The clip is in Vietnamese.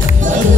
Hello.